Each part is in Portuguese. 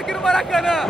aqui no Maracanã.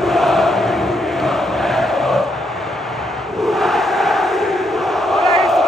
Olha isso,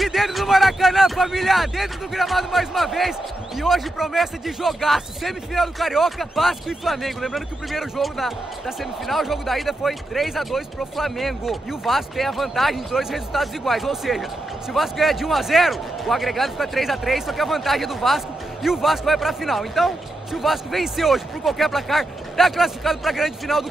aqui dentro do Maracanã, família, dentro do gramado mais uma vez. E hoje promessa de jogaço, semifinal do Carioca, Vasco e Flamengo. Lembrando que o primeiro jogo da, da semifinal, o jogo da ida foi 3 a 2 pro Flamengo. E o Vasco tem a vantagem de dois resultados iguais, ou seja, se o Vasco ganhar de 1 a 0, o agregado fica 3 a 3, só que a vantagem é do Vasco e o Vasco vai pra final. Então, se o Vasco vencer hoje por qualquer placar, tá classificado pra grande final do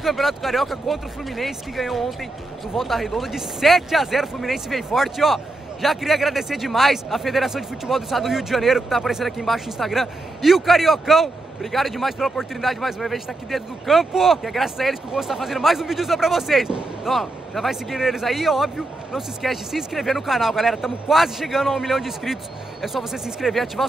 Campeonato Carioca contra o Fluminense, que ganhou ontem do Volta Redonda de 7 a 0. O Fluminense veio forte, ó. Já queria agradecer demais a Federação de Futebol do Estado do Rio de Janeiro, que tá aparecendo aqui embaixo no Instagram, e o Cariocão. Obrigado demais pela oportunidade mais uma vez de estar aqui dentro do campo. Que é graças a eles que o Gosto está fazendo mais um vídeo pra vocês. Então, ó, já vai seguindo eles aí, óbvio. Não se esquece de se inscrever no canal, galera. Estamos quase chegando a um milhão de inscritos. É só você se inscrever, ativar o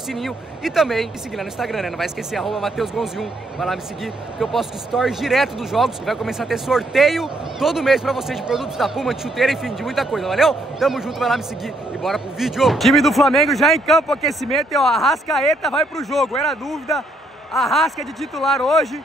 sininho e também me seguir lá no Instagram, né? Não vai esquecer, arroba MatheusGonzi1. Vai lá me seguir, que eu posto stories direto dos jogos. Vai começar a ter sorteio todo mês pra vocês de produtos da Puma, de chuteira, enfim, de muita coisa, valeu? Tamo junto, vai lá me seguir e bora pro vídeo. Time do Flamengo já em campo, aquecimento e ó, a Rascaeta vai pro jogo. Era dúvida, a Rasca de titular hoje.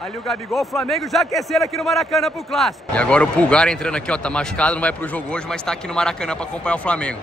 Ali o Gabigol, o Flamengo já aquecendo aqui no Maracanã pro clássico. E agora o Pulgar entrando aqui, ó, tá machucado, não vai pro jogo hoje, mas tá aqui no Maracanã pra acompanhar o Flamengo.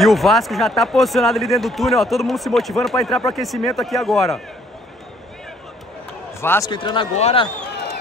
E o Vasco já tá posicionado ali dentro do túnel, ó, todo mundo se motivando pra entrar pro aquecimento aqui agora. Vasco entrando agora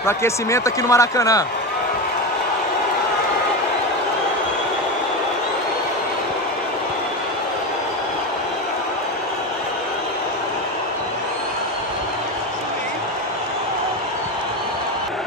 pro aquecimento aqui no Maracanã.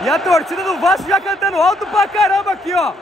E a torcida do Vasco já cantando alto pra caramba aqui, ó.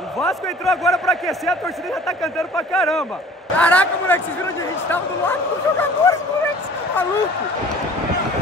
O Vasco entrou agora pra aquecer, a torcida já tá cantando pra caramba. Caraca, moleque, vocês viram onde a gente tava do lado dos jogadores, moleque, você tá maluco?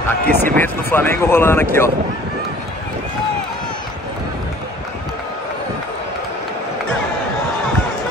Aquecimento do Flamengo rolando aqui, ó.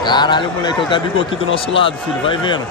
Caralho, moleque, é o Gabigol aqui do nosso lado, filho, vai vendo.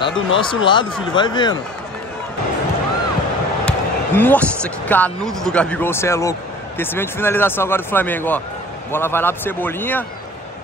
Tá do nosso lado, filho, vai vendo. Nossa, que canudo do Gabigol, você é louco. Aquecimento de finalização agora do Flamengo, ó. Bola vai lá pro Cebolinha.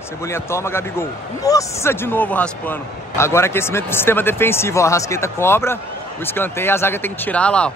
Cebolinha toma, Gabigol. Nossa, de novo raspando. Agora aquecimento do sistema defensivo, ó. Rasqueta cobra, o escanteio, a zaga tem que tirar lá, ó.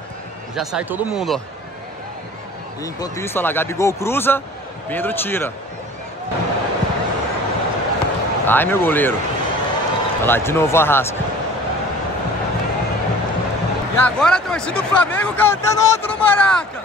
Já sai todo mundo, ó. E enquanto isso, ó lá, Gabigol cruza, Pedro tira. Ai, meu goleiro. Olha lá, de novo a Rasca. E agora a torcida do Flamengo cantando alto no Maraca.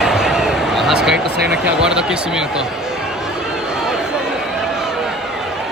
A Rascaeta saindo aqui agora do aquecimento, ó.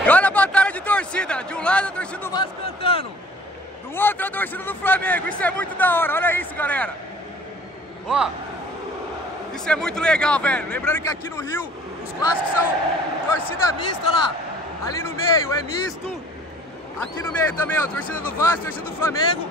E olha a batalha de torcida. De um lado a torcida do Vasco cantando. Do outro a torcida do Flamengo. Isso é muito da hora. Olha isso, galera. Ó. Isso é muito legal, velho. Lembrando que aqui no Rio, os clássicos são torcida mista lá. Ali no meio é misto. Aqui no meio também, ó, torcida do Vasco, torcida do Flamengo.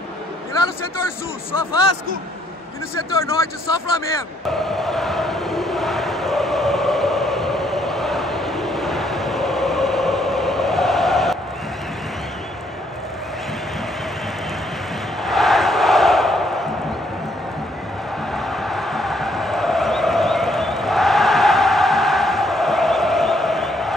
E lá no setor sul, só Vasco. E no setor norte, só Flamengo.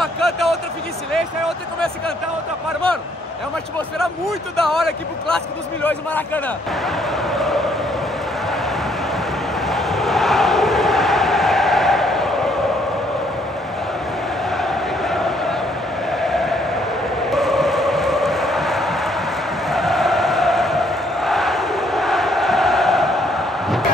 Uma canta, a outra fica em silêncio, aí a outra começa a cantar, a outra para. Mano, é uma atmosfera muito da hora aqui pro Clássico dos Milhões do Maracanã.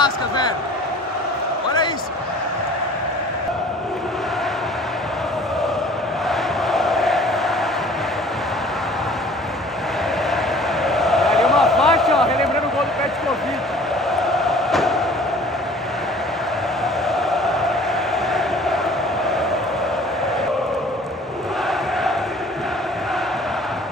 Oscar, man.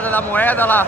virada da moeda lá.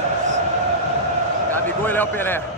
Gabigol e Léo Pelé.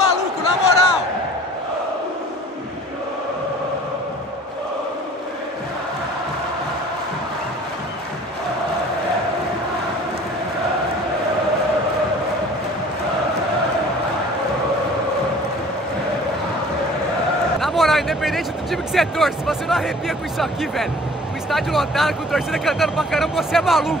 moral, independente do time que você torce, você não arrepia com isso aqui, velho, o estádio lotado, com torcida cantando pra caramba, você é maluco.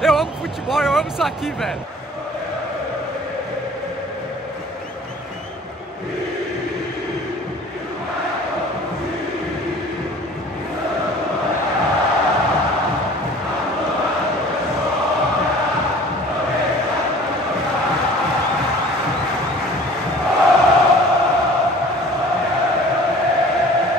Eu amo futebol, eu amo isso aqui, velho.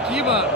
aqui, mano.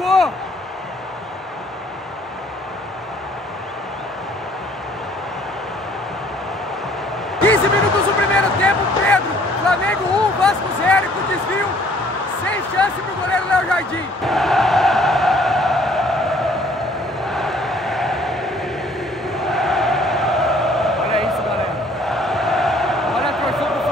哥。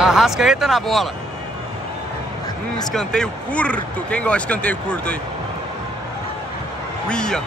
Arrascaeta na bola. Um escanteio curto. Quem gosta de escanteio curto aí? Uia.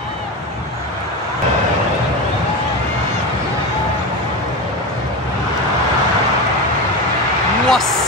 Nossa.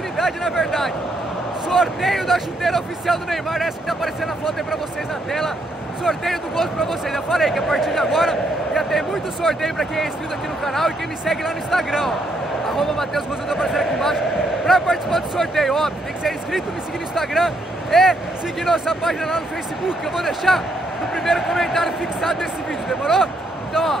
Lá no Facebook, eu vou deixar no primeiro comentário fixado desse vídeo, demorou? Então, ó,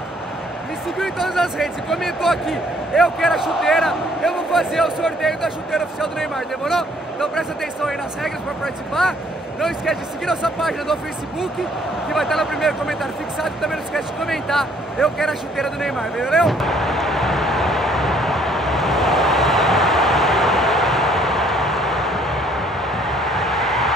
me seguiu em todas as redes e comentou aqui, eu quero a chuteira, eu vou fazer o sorteio da chuteira oficial do Neymar, demorou? Então presta atenção aí nas regras para participar. Não esquece de seguir nossa página do Facebook, que vai estar no primeiro comentário fixado. E também não esquece de comentar, eu quero a chuteira do Neymar, valeu?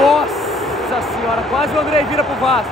Nossa senhora, quase o André vira pro Vasco.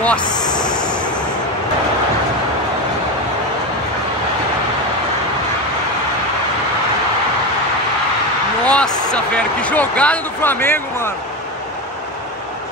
Nossa! Nossa, velho, que jogada do Flamengo, mano.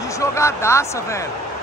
Que jogadaça, velho.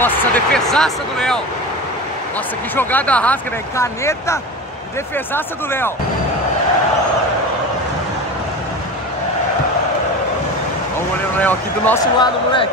Nossa, defesaça do Léo. Nossa, que jogada rasca, velho. Caneta e defesaça do Léo. Olha o goleiro Léo aqui do nosso lado, moleque.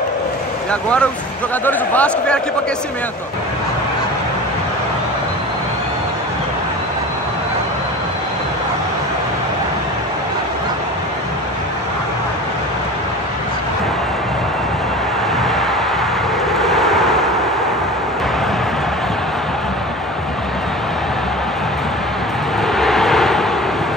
E agora os jogadores do Vasco vieram aqui para aquecimento. ó.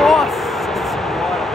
Nossa senhora.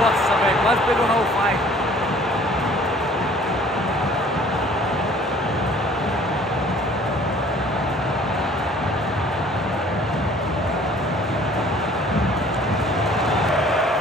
Nossa, velho, quase pegou no fight.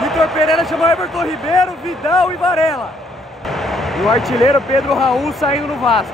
Vitor Pereira chamou Everton Ribeiro, Vidal e Varela. E o artilheiro Pedro Raul saindo no Vasco.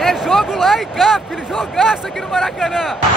É jogo lá em cá, filho. Jogaço aqui no Maracanã.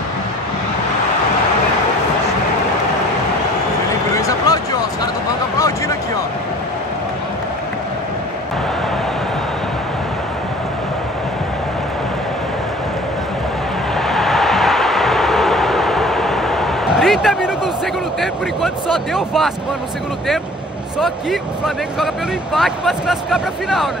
30 minutos do segundo tempo, por enquanto só deu o Vasco, mano, no segundo tempo. Só que o Flamengo joga pelo empate para se classificar para a final, né?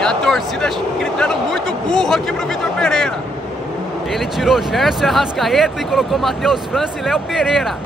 E a torcida gritando muito burro aqui pro Vitor Pereira. Ele tirou Gerson e Arrascaeta e colocou Matheus França e Léo Pereira.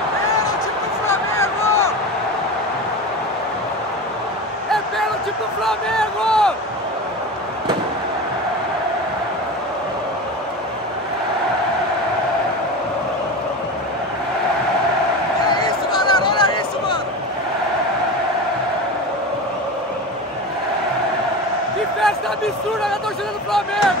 Absurda da torcida do Flamengo!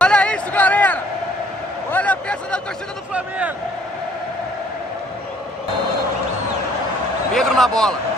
Olha isso, galera! Olha a festa da torcida do Flamengo! Pedro na bola.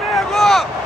Festa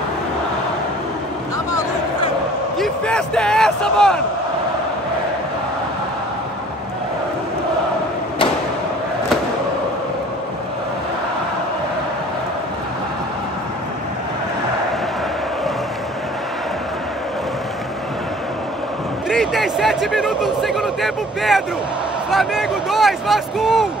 20 minutos do segundo tempo, Pedro. Flamengo 2, Vasco 1.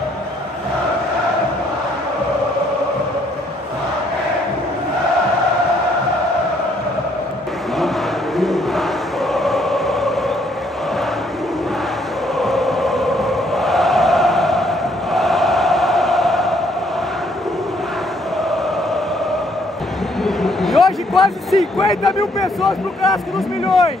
50 mil pessoas pro Clássico dos Milhões.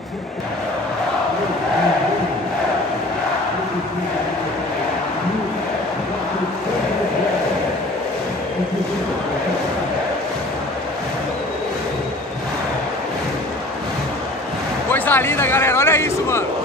Coisa linda, galera. Olha isso, mano.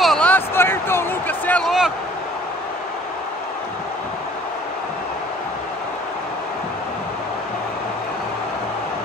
golaço do Ayrton Lucas, você é louco!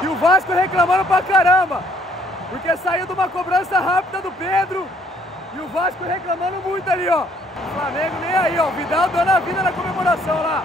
E o Vasco reclamando pra caramba, porque saiu de uma cobrança rápida do Pedro e o Vasco reclamando muito ali, ó. O Flamengo nem aí, ó. Vidal dando a vida na comemoração lá.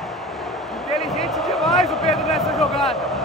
Inteligente demais o Pedro nessa jogada.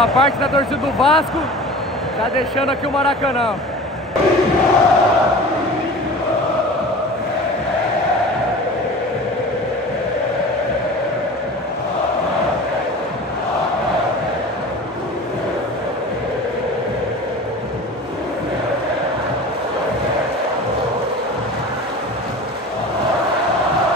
uma parte da torcida do Vasco tá deixando aqui o Maracanã.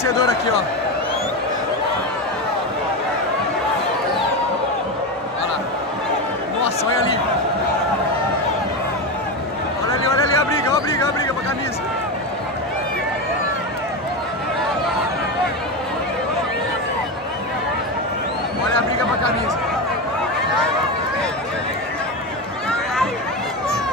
Torcedor aqui, ó. Olha lá. Nossa, olha ali. Olha ali, olha ali a briga, olha a briga, olha a briga pra camisa. Olha a briga pra camisa.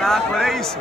Caraca, olha isso.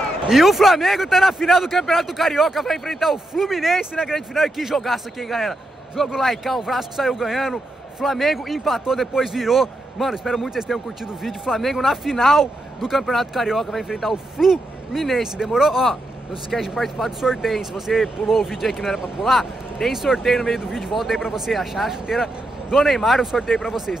E o Flamengo tá na final do Campeonato Carioca, vai enfrentar o Fluminense na grande final. E que jogaço aqui, hein, galera? Jogo lá e cá, o Vasco saiu ganhando, Flamengo empatou, depois virou. Mano, espero muito que vocês tenham curtido o vídeo. Flamengo na final do Campeonato Carioca vai enfrentar o Fluminense. Demorou? Ó, não se esquece de participar do sorteio. Hein? Se você pulou o vídeo aí que não era pra pular, tem sorteio no meio do vídeo. Volta aí pra você achar a chuteira do Neymar, eu sorteio pra vocês,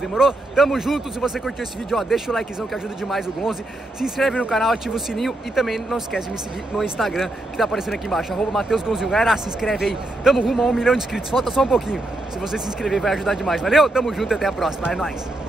demorou? Tamo junto, se você curtiu esse vídeo, ó, deixa o likezão que ajuda demais o Gonze, se inscreve no canal, ativa o sininho e também não esquece de me seguir no Instagram, que tá aparecendo aqui embaixo, arroba Matheus Gonzinho. Galera, se inscreve aí, tamo rumo a um milhão de inscritos, falta só um pouquinho. Se você se inscrever vai ajudar demais, valeu? Tamo junto e até a próxima, é nóis!